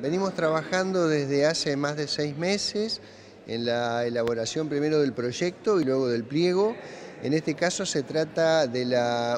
Venimos trabajando desde hace más de seis meses en la elaboración primero del proyecto y luego del pliego. En este caso se trata de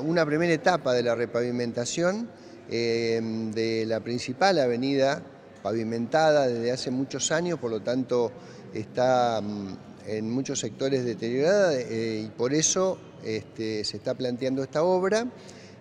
una primera etapa de la repavimentación eh, de la principal avenida pavimentada desde hace muchos años, por lo tanto está mm, en muchos sectores deteriorada eh, y por eso este, se está planteando esta obra.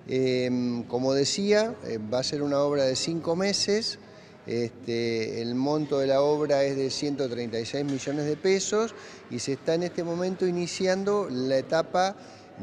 Eh, como decía, va a ser una obra de cinco meses, este, el monto de la obra es de 136 millones de pesos y se está en este momento iniciando la etapa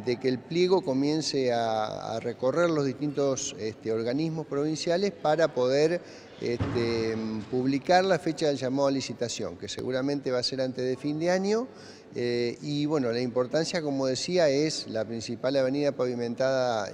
de que el pliego comience a, recorrer los distintos este, organismos provinciales para poder este, publicar la fecha del llamado a licitación, que seguramente va a ser antes de fin de año. Eh, y bueno, la importancia, como decía, es la principal avenida pavimentada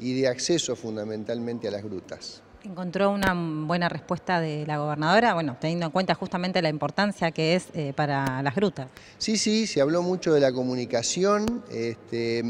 y de acceso fundamentalmente a las grutas. Encontró una buena respuesta de la gobernadora, bueno, teniendo en cuenta justamente la importancia que es eh, para las grutas. Sí, sí, se habló mucho de la comunicación este,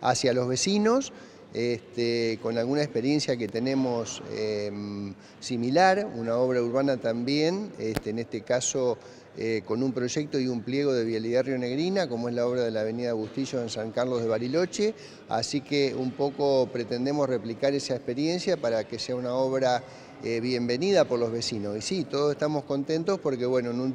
hacia los vecinos, este, con alguna experiencia que tenemos em, similar, una obra urbana también, este, en este caso eh, con un proyecto y un pliego de vialidad rionegrina, como es la obra de la avenida Bustillo en San Carlos de Bariloche, así que un poco pretendemos replicar esa experiencia para que sea una obra eh, bienvenida por los vecinos. Y sí, todos estamos contentos porque bueno, en un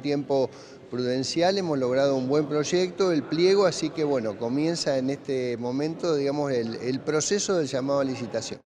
tiempo prudencial hemos logrado un buen proyecto, el pliego, así que bueno, comienza en este momento digamos el proceso del llamado a licitación.